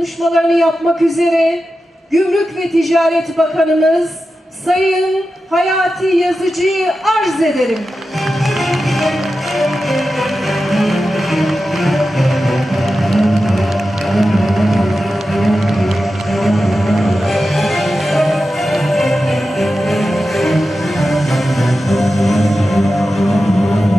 konuşmalarını yapmak üzere Gümrük ve Ticaret Bakanımız Sayın Hayati Yazıcı'yı arz ederim.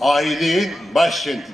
Ailiğin başkentinde.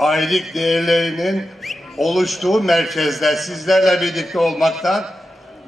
Ailelik değerlerinin oluştuğu merkezde sizlerle birlikte olmaktan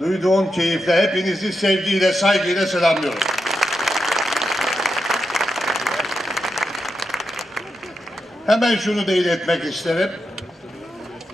duyduğum keyifle hepinizi sevgiyle, saygıyla selamlıyorum. Hemen şunu da iletmek isterim.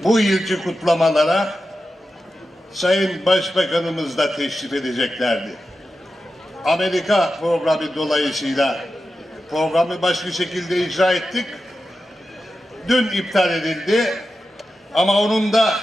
Bu yılki kutlamalara Sayın Başbakanımız da teşrif edeceklerdi. Amerika programı dolayısıyla programı başka şekilde icra ettik. Dün iptal edildi ama onun da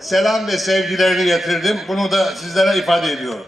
selam ve sevgilerini getirdim. Bunu da sizlere ifade ediyorum.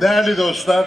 Değerli dostlar,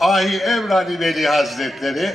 Ahi Evrani Veli Hazretleri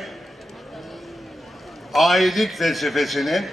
ailelik felsefesinin,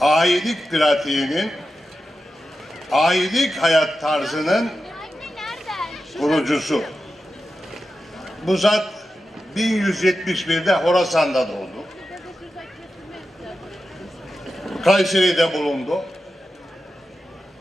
ailelik pratiğinin, ailelik hayat tarzının kurucusu. Bu zat 1171'de Horasan'da doğdu. Kayseri'de bulundu.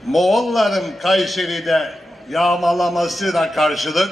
Moğolların Kayseri'de yağmalamasına karşılık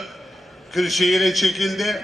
Kırşehir'e çekildi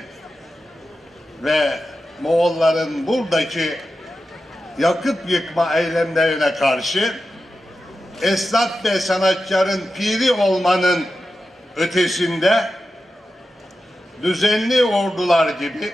ve Moğolların buradaki yakıp yıkma eylemlerine karşı esnaf ve sanatkarın piri olmanın ötesinde düzenli ordular gibi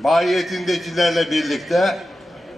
mahiyetindekilerle birlikte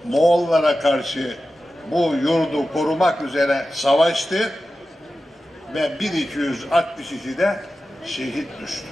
Moğollara karşı bu yurdu korumak üzere savaştı ve 1262'de şehit düştü.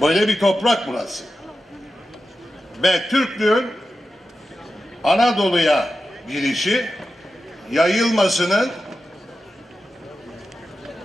Böyle bir toprak burası. Ve Türklüğün Anadolu'ya girişi, yayılmasının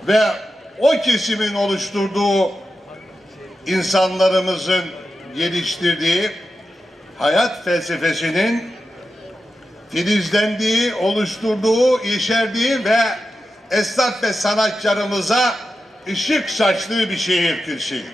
ve o kesimin oluşturduğu insanlarımızın geliştirdiği hayat felsefesinin filizlendiği, oluşturduğu, yeşerdiği ve esnaf ve sanatçılarımıza ışık saçtığı bir şehir Kırşehir.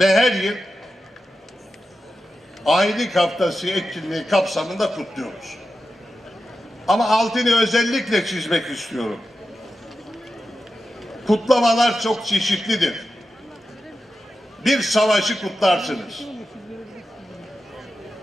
Ve her yıl Ailelik Haftası etkinliği kapsamında kutluyoruz. Ama altını özellikle çizmek istiyorum. Kutlamalar çok çeşitlidir. Bir savaşı kutlarsınız.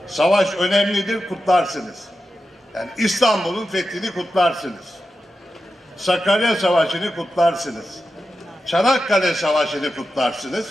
Savaş önemlidir, kutlarsınız. Yani İstanbul'un fethini kutlarsınız. Sakarya Savaşı'nı kutlarsınız. Çanakkale Savaşı'nı kutlarsınız.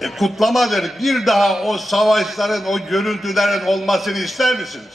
E, kutlamadır. Bir daha o savaşların, o görüntülerin olmasını ister misiniz?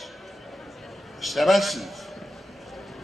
İstemezsiniz.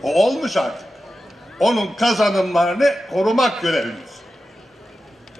O olmuş artık. Onun kazanımlarını korumak görevimiz.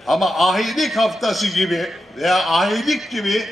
Ama ahilik haftası gibi veya ahilik gibi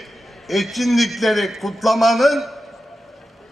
etkinlikleri kutlamanın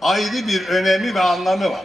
ayrı bir önemi ve anlamı var.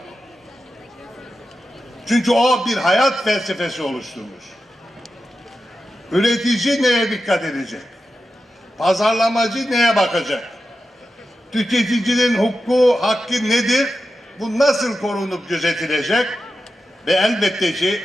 Çünkü o bir hayat felsefesi oluşturmuş. Üretici neye dikkat edecek? Pazarlamacı neye bakacak? Tüketicinin hukuku, hakkı nedir? Bu nasıl korunup gözetilecek? Ve elbette ki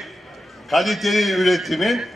kaliteli üretimin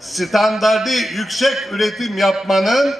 standardı yüksek üretim yapmanın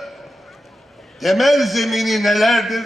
temel zemini nelerdir?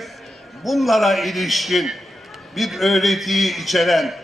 Bunlara ilişkin bir öğretiyi içeren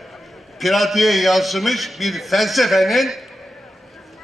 pratiğe yansımış bir felsefenin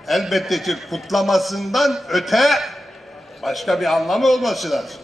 elbette ki kutlamasından öte başka bir anlamı olması lazım.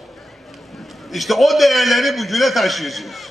İşte o değerleri bugüne taşıyacağız.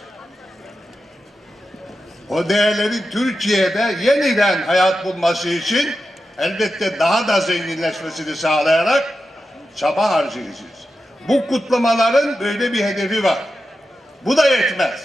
O değerlerin Türkiye'de yeniden hayat bulması için elbette daha da zenginleşmesini sağlayarak çaba harcayacağız. Bu kutlamaların böyle bir hedefi var. Bu da yetmez.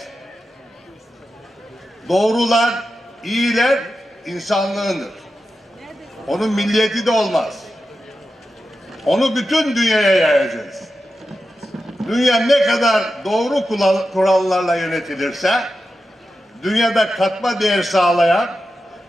Doğrular, iyiler insanlığındır. Onun milliyeti de olmaz. Onu bütün dünyaya yayacağız. Dünya ne kadar doğru kural- kurallarla yönetilirse, dünyada katma değer sağlayan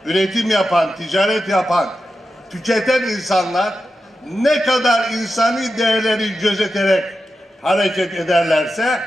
üretim yapan, ticaret yapan, tüketen insanlar ne kadar insani değerleri gözeterek hareket ederlerse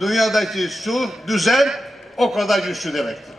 dünyadaki su, düzen o kadar güçlü demektir.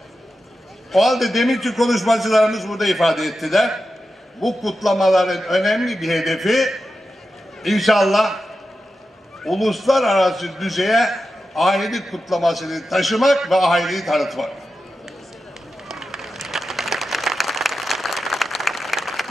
O halde deminki konuşmacılarımız burada ifade ettiler. Bu kutlamaların önemli bir hedefi inşallah uluslararası düzeye ahilik kutlamasını taşımak ve ahiliği tanıtmak.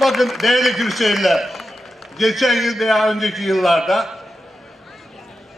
Bakın değerli Kürşehirler, geçen yıl veya önceki yıllarda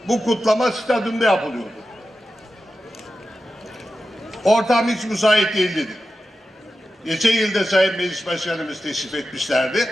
bu kutlama stadyumda yapılıyordu. Ortam hiç müsait değil dedik. Geçen yılda Sayın Meclis Başkanımız teşrif etmişlerdi.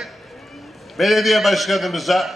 Belediye Başkanımıza,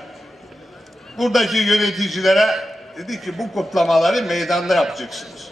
buradaki yöneticilere dedi ki bu kutlamaları meydanda yapacaksınız.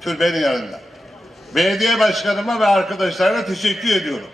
Türbenin yanında. Belediye Başkanıma ve arkadaşlarına teşekkür ediyorum.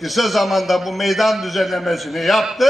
Kısa zamanda bu meydan düzenlemesini yaptı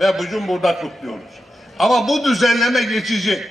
ve bugün burada kutluyoruz. Ama bu düzenleme geçici.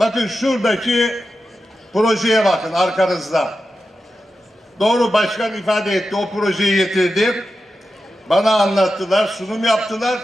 Bakın şuradaki projeye bakın arkanızda. Doğru başkan ifade etti. O projeyi getirdi. Bana anlattılar, sunum yaptılar.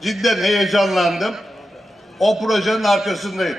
Cidden heyecanlandım. O projenin arkasındayım.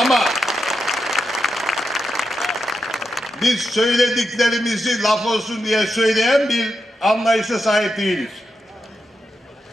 Ama biz söylediklerimizi laf olsun diye söyleyen bir anlayışa sahip değiliz.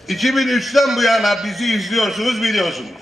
2003'ten bu yana bizi izliyorsunuz, biliyorsunuz.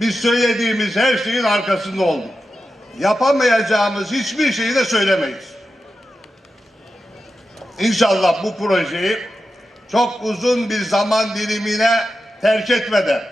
Biz söylediğimiz her şeyin arkasında olduk. Yapamayacağımız hiçbir şeyi de söylemeyiz. İnşallah bu projeyi çok uzun bir zaman dilimine terk etmeden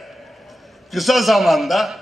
kısa zamanda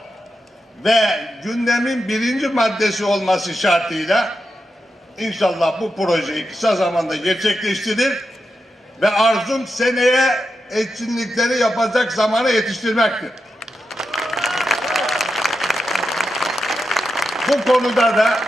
ve gündemin birinci maddesi olması şartıyla inşallah bu projeyi kısa zamanda gerçekleştirir ve arzum seneye etkinlikleri yapacak zamana yetiştirmektir. Bu konuda da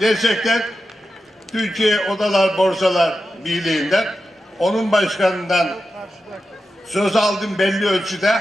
gerçekten Türkiye Odalar Borsalar Birliği'nden onun başkanından söz aldım belli ölçüde.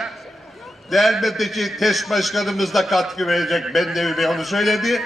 Ve elbette ki başkanımız da katkı verecek. Ben de Bey onu söyledi.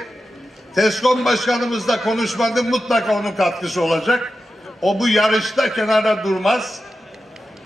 TESKOM başkanımız da konuşmadı. Mutlaka onun katkısı olacak. O bu yarışta kenara durmaz.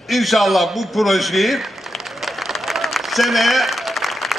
İnşallah bu projeyi seneye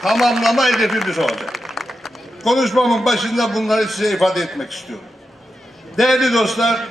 tamamlama hedefimiz olacak. Konuşmamın başında bunları size ifade etmek istiyorum. Değerli dostlar,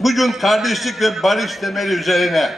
bugün kardeşlik ve barış temeli üzerine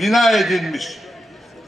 bina edilmiş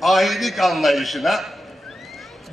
ahilik anlayışına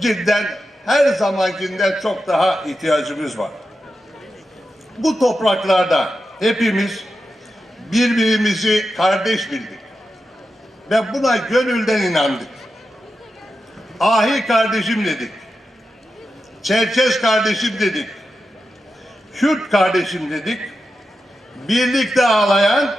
cidden her zamankinden çok daha ihtiyacımız var. Bu topraklarda hepimiz birbirimizi kardeş bildik ve buna gönülden inandık. Ahi kardeşim dedik. Çerkez kardeşim dedik. Kürt kardeşim dedik. Birlikte ağlayan,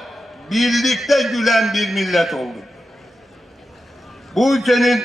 birlikte gülen bir millet olduk. Bu ülkenin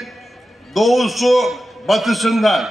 doğusu batısından,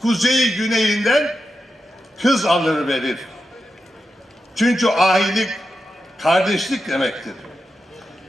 kuzeyi güneyinden kız alır verir. Çünkü ahilik kardeşlik demektir.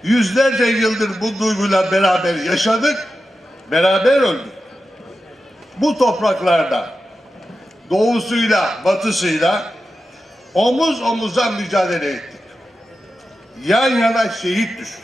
Yüzlerce yıldır bu duyguyla beraber yaşadık, beraber öldük. Bu topraklarda doğusuyla batısıyla omuz omuza mücadele ettik. Yan yana şehit düştü.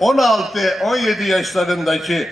16-17 yaşlarındaki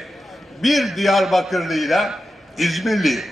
bir Diyarbakırlıyla İzmirli,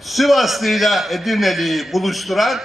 Sivaslıyla Edirneli'yi buluşturan,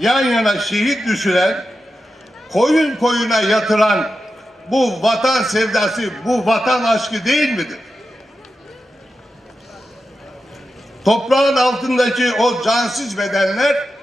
yan yana şehit düşüren, koyun koyuna yatıran bu vatan sevdası, bu vatan aşkı değil midir? Toprağın altındaki o cansız bedenler,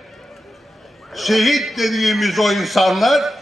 şehit dediğimiz o insanlar,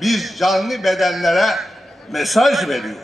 biz canlı bedenlere mesaj veriyor.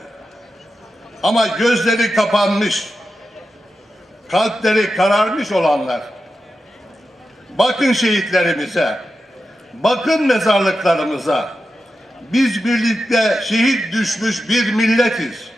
Ama gözleri kapanmış, kalpleri kararmış olanlar, bakın şehitlerimize, bakın mezarlıklarımıza, biz birlikte şehit düşmüş bir milletiz.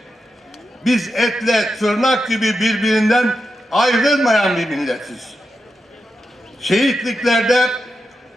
Biz etle tırnak gibi birbirinden ayrılmayan bir milletiz. Şehitliklerde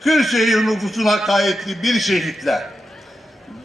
Kırşehir nüfusuna kayıtlı bir şehitle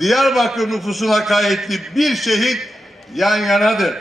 Diyarbakır nüfusuna kayıtlı bir şehit yan yanadır.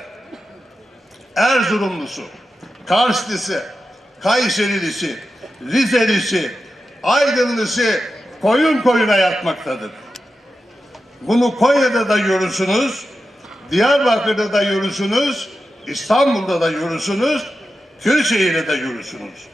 Erzurumlusu, Karslısı, Kayserilisi, Rizelisi, Aydınlısı koyun koyuna yatmaktadır. Bunu Konya'da da görürsünüz, Diyarbakır'da da görürsünüz, İstanbul'da da görürsünüz, Kırşehir'de de görürsünüz.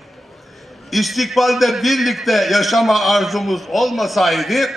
İstikbalde birlikte yaşama arzumuz olmasaydı,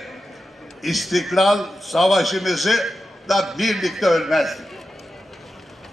İstiklal Savaşımızı da birlikte ölmezdik.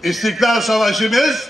İstiklal Savaşımız,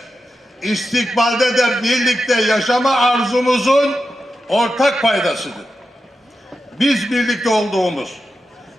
istikbalde de birlikte yaşama arzumuzun ortak paydasıdır. Biz birlikte olduğumuz,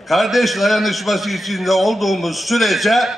kardeş dayanışması içinde olduğumuz sürece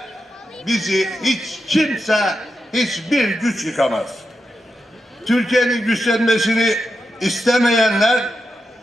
bizi hiç kimse, hiçbir güç yıkamaz. Türkiye'nin güçlenmesini istemeyenler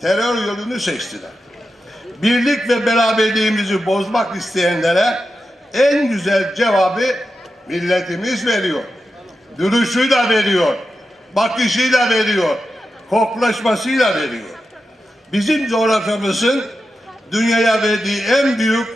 terör yolunu seçtiler. Birlik ve beraberliğimizi bozmak isteyenlere en güzel cevabı milletimiz veriyor. Duruşuyla veriyor, bakışıyla veriyor, koklaşmasıyla veriyor. Bizim coğrafyamızın dünyaya verdiği en büyük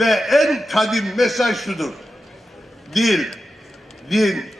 ve en kadim mesaj şudur. Dil, din,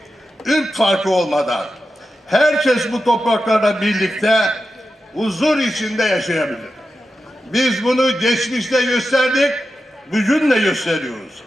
ırk farkı olmadan herkes bu topraklarda birlikte huzur içinde yaşayabilir. Biz bunu geçmişte gösterdik, bugün de gösteriyoruz.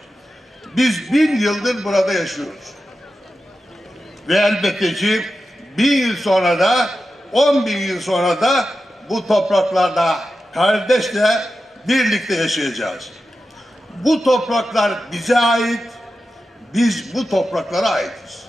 Biz bin yıldır burada yaşıyoruz. Ve elbette ki bin yıl sonra da, on bin yıl sonra da bu topraklarda kardeşle birlikte yaşayacağız. Bu topraklar bize ait, biz bu topraklara aitiz.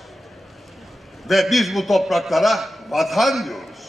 Ve biz bu topraklara vatan diyoruz.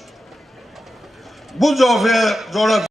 Bu coğrafya, coğrafya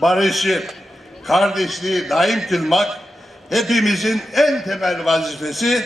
barışı, kardeşliği daim kılmak hepimizin en temel vazifesi,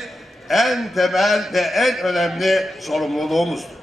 en temel ve en önemli sorumluluğumuzdur.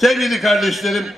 Sevgili kardeşlerim,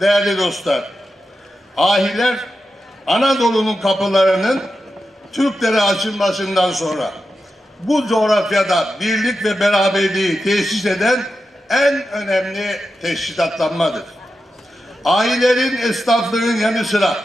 değerli dostlar, ahiler Anadolu'nun kapılarının Türklere açılmasından sonra bu coğrafyada birlik ve beraberliği tesis eden en önemli teşkilatlanmadır. Ailelerin esnaflığın yanı sıra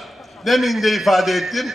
demin de ifade ettim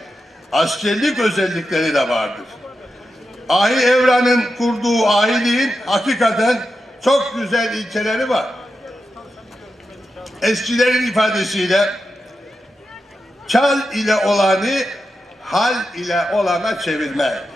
askerlik özellikleri de vardır. Ahi Evran'ın kurduğu ahiliğin hakikaten çok güzel ilkeleri var. Eskilerin ifadesiyle çal ile olanı hal ile olana çevirmek.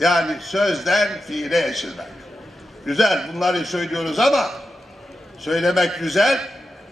Yani sözden fiile geçirmek. Güzel bunları söylüyoruz ama söylemek güzel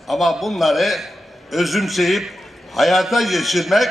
ama bunları özümseyip hayata geçirmek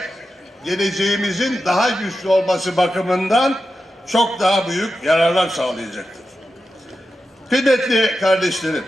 geleceğimizin daha güçlü olması bakımından çok daha büyük yararlar sağlayacaktır. Kıymetli kardeşlerim,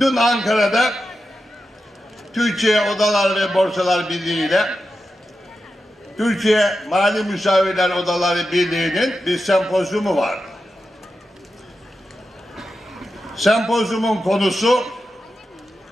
dün Ankara'da Türkiye Odalar ve Borsalar Birliği ile Türkiye Mali Müşavirler Odaları Birliği'nin bir sempozyumu var. Sempozyumun konusu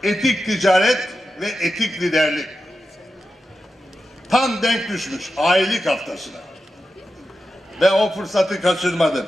etik ticaret ve etik liderlik. Tam denk düşmüş ailelik haftasına. Ve o fırsatı kaçırmadım.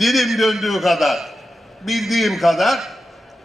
Dilim döndüğü kadar, bildiğim kadar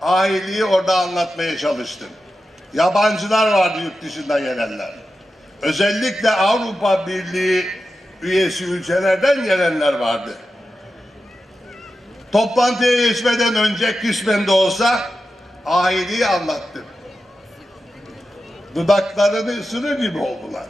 aileliği orada anlatmaya çalıştım. Yabancılar vardı yurt dışından gelenler. Özellikle Avrupa Birliği üyesi ülkelerden gelenler vardı. Toplantıya geçmeden önce kısmen de olsa aileyi anlattım. Dudaklarını ısırır gibi oldular.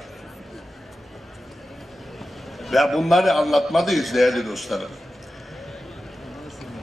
Ve bunları anlatmalıyız değerli dostlarım.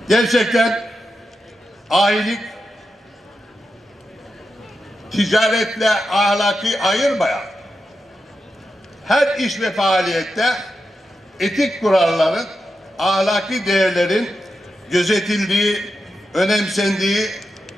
Gerçekten ailelik ticaretle ahlaki ayırmayan her iş ve faaliyette etik kuralların, ahlaki değerlerin gözetildiği, önemsendiği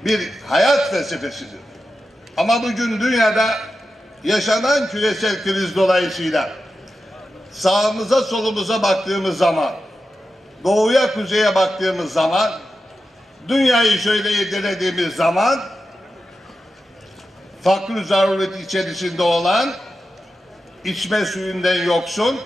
bir hayat felsefesidir. Ama bugün dünyada yaşanan küresel kriz dolayısıyla sağımıza solumuza baktığımız zaman, doğuya kuzeye baktığımız zaman, dünyayı şöyle irdelediğimiz zaman fakr zaruret içerisinde olan içme suyundan yoksun,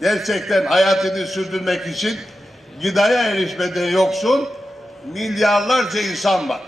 gerçekten hayatını sürdürmek için gıdaya erişmeden yoksun milyarlarca insan var.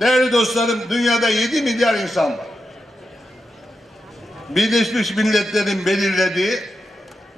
Değerli dostlarım, dünyada 7 milyar insan var. Birleşmiş Milletler'in belirlediği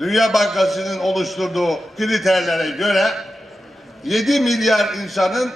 Dünya Bankası'nın oluşturduğu kriterlere göre 7 milyar insanın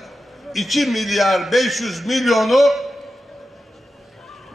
2 milyar 500 milyonu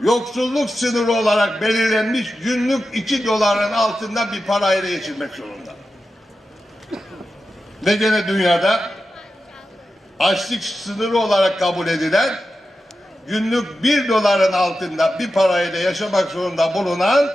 yoksulluk sınırı olarak belirlenmiş günlük 2 doların altında bir parayla geçirmek zorunda. Ve gene dünyada açlık sınırı olarak kabul edilen günlük 1 doların altında bir parayla yaşamak zorunda bulunan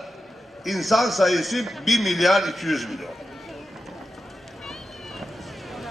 insan sayısı 1 milyar 200 milyon.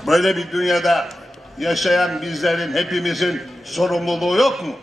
Böyle bir dünyada yaşayan bizlerin hepimizin sorumluluğu yok mu?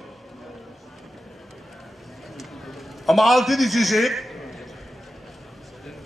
Ama altını çizeyim.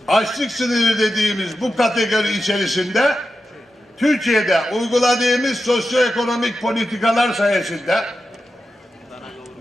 Açlık sınırı dediğimiz bu kategori içerisinde Türkiye'de uyguladığımız sosyoekonomik politikalar sayesinde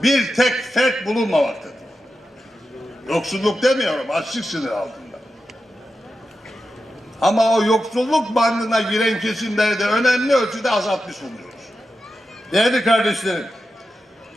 bir tek fert bulunmamaktadır. Yoksulluk demiyorum, açlık sınırı altında. Ama o yoksulluk bandına giren kesimleri de önemli ölçüde azaltmış bulunuyoruz. Değerli kardeşlerim,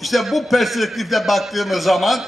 işte bu perspektifte baktığımız zaman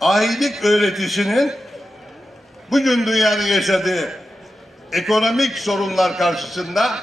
ahilik öğretisinin bugün dünyanın yaşadığı ekonomik sorunlar karşısında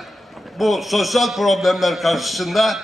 bu sosyal problemler karşısında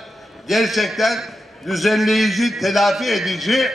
gerçekten düzenleyici, telafi edici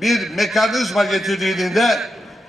bir mekanizma getirdiğini de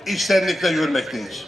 içtenlikle görmekteyiz.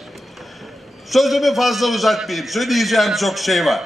Sözümü fazla uzatmayayım. Söyleyeceğim çok şey var.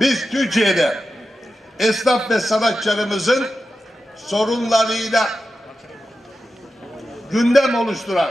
Biz Türkiye'de esnaf ve sanatçılarımızın sorunlarıyla gündem oluşturan,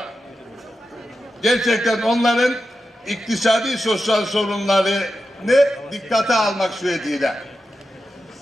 gerçekten onların iktisadi sosyal sorunlarını dikkate almak suretiyle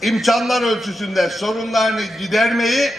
imkanlar ölçüsünde sorunlarını gidermeyi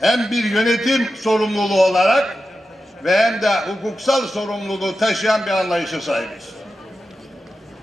hem bir yönetim sorumluluğu olarak ve hem de hukuksal sorumluluğu taşıyan bir anlayışa sahibiz.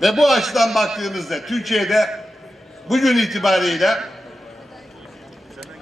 Ve bu açıdan baktığımızda Türkiye'de bugün itibariyle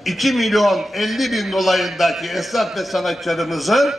2 milyon 50 bin dolayındaki esnaf ve sanatçılarımızın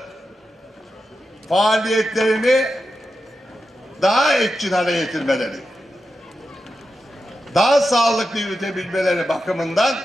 faaliyetlerini daha etkin hale getirmeleri, daha sağlıklı yürütebilmeleri bakımından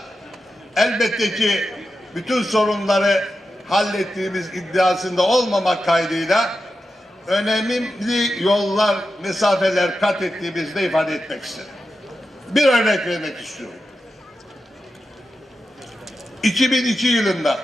elbette ki bütün sorunları hallettiğimiz iddiasında olmamak kaydıyla önemli yollar, mesafeler kat ettiğimizi de ifade etmek isterim. Bir örnek vermek istiyorum. 2002 yılında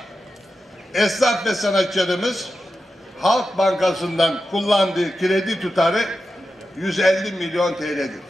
esnaf ve sanatçılarımız Halk Bankası'ndan kullandığı kredi tutarı 150 milyon TL'dir.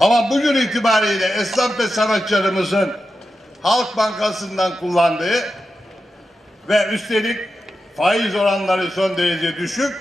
Ama bugün itibariyle esnaf ve sanatçılarımızın Halk Bankası'ndan kullandığı ve üstelik faiz oranları son derece düşük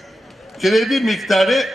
kredi miktarı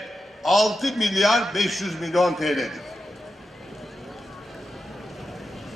6 milyar 500 milyon TL'dir.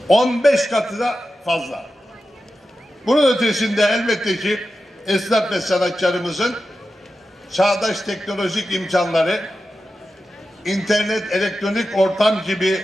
15 katı da fazla. Bunun ötesinde elbette ki esnaf ve sanatçılarımızın çağdaş teknolojik imkanları, internet, elektronik ortam gibi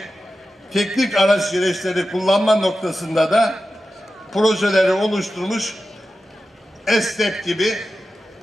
teknik araç gereçleri kullanma noktasında da projeleri oluşturmuş ESTEP gibi,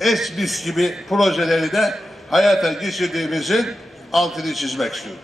ESBİS gibi projeleri de hayata geçirdiğimizin altını çizmek istiyorum.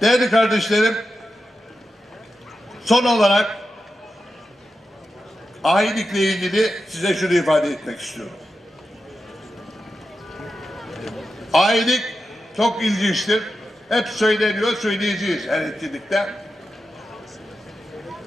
Değerli kardeşlerim, son olarak ahilikle ilgili size şunu ifade etmek istiyorum. Ahilik çok ilginçtir. Hep söyleniyor, söyleyeceğiz her etkinlikte.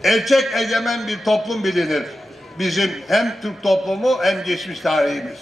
Erkek egemen bir toplum bilinir. Bizim hem Türk toplumu hem geçmiş tarihimiz.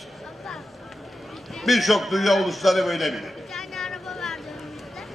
Birçok dünya ulusları böyle bilir.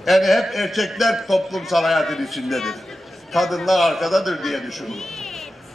Yani hep erkekler toplumsal hayatın içindedir. Kadınlar arkadadır diye düşünülür.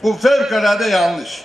Bu fevkalade yanlış.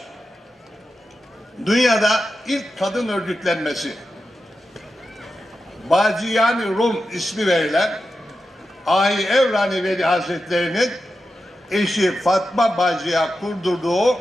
Dünyada ilk kadın örgütlenmesi Baciyani Rum ismi verilen Ahi Evrani Veli Hazretleri'nin eşi Fatma Bacı'ya kurdurduğu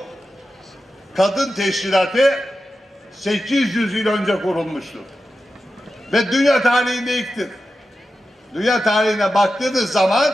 kadın teşkilatı 800 yıl önce kurulmuştur. Ve dünya tarihinde ilktir. Dünya tarihine baktığınız zaman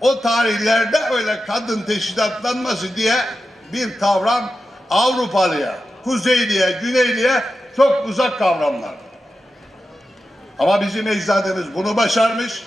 o tarihlerde öyle kadın teşkilatlanması diye bir kavram Avrupalıya, Kuzeyliye, Güneyliye çok uzak kavramlar. Ama bizim ecdadımız bunu başarmış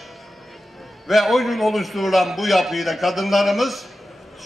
ve o gün oluşturulan bu yapıyla kadınlarımız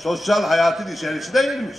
sosyal hayatın içerisine girmiş.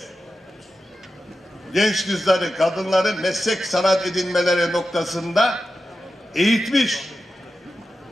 genç kızları, kadınları meslek sanat edinmeleri noktasında eğitmiş.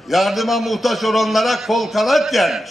Yardıma muhtaç olanlara kol kanat gelmiş.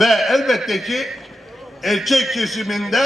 Ve elbette ki erkek kesiminde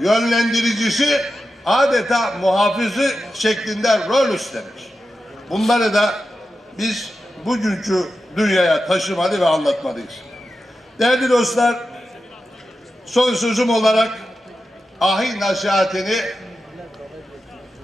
yönlendiricisi adeta muhafızı şeklinde rol üstlenmiş. Bunları da biz bugünkü dünyaya taşımalı ve anlatmalıyız. Değerli dostlar, son sözüm olarak ahi nasihatini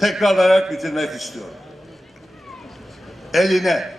tekrarlayarak bitirmek istiyorum. Eline,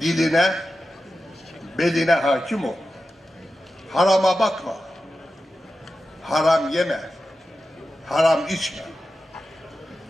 diline, beline hakim ol. Harama bakma. Haram yeme. Haram içme.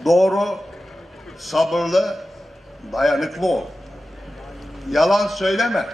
Doğru, sabırlı, dayanıklı ol. Yalan söyleme.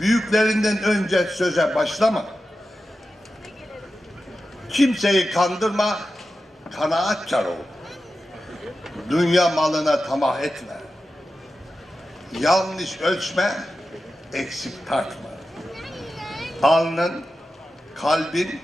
Büyüklerinden önce söze başlama. Kimseyi kandırma, kanaatkar ol. Dünya malına tamah etme. Yanlış ölçme, eksik tartma. Alnın, kalbin,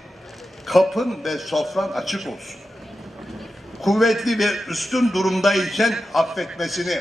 kapın ve sofran açık olsun. Kuvvetli ve üstün durumdayken affetmesini,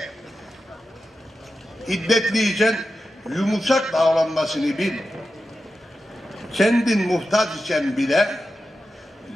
hiddetliyken yumuşak davranmasını bil. Kendin muhtaç iken bile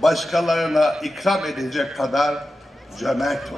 başkalarına ikram edecek kadar cömert ol.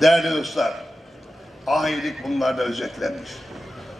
Değerli dostlar, ahilik bunlarda özetlenmiş.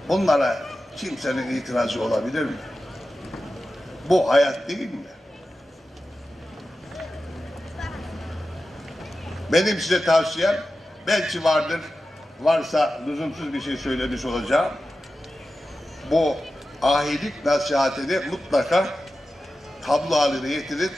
Bunlara kimsenin itirazı olabilir mi? Bu hayat değil mi? Benim size tavsiyem, belki vardır, varsa lüzumsuz bir şey söylemiş olacağım. Bu ahilik nasihatini mutlaka tablo haline getirin,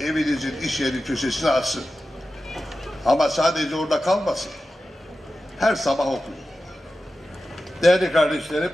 evinizin iş yeri köşesine asın. Ama sadece orada kalmasın. Her sabah okuyun. Değerli kardeşlerim,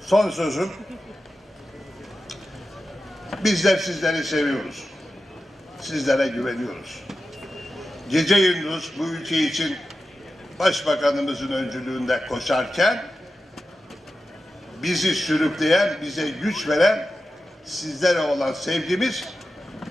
son sözüm, bizler sizleri seviyoruz. Sizlere güveniyoruz. Gece gündüz bu ülke için Başbakanımızın öncülüğünde koşarken bizi sürükleyen, bize güç veren sizlere olan sevgimiz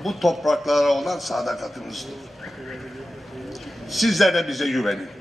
bu topraklara olan sadakatimizdir. Sizler de bize güvenin.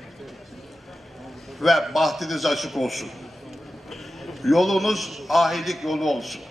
Ve bahtiniz açık olsun. Yolunuz ahilik yolu olsun.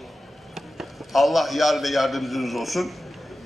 Allah yar ve yardımcınız olsun.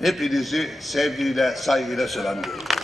Hepinizi sevgiyle, saygıyla selamlıyorum.